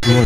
destroy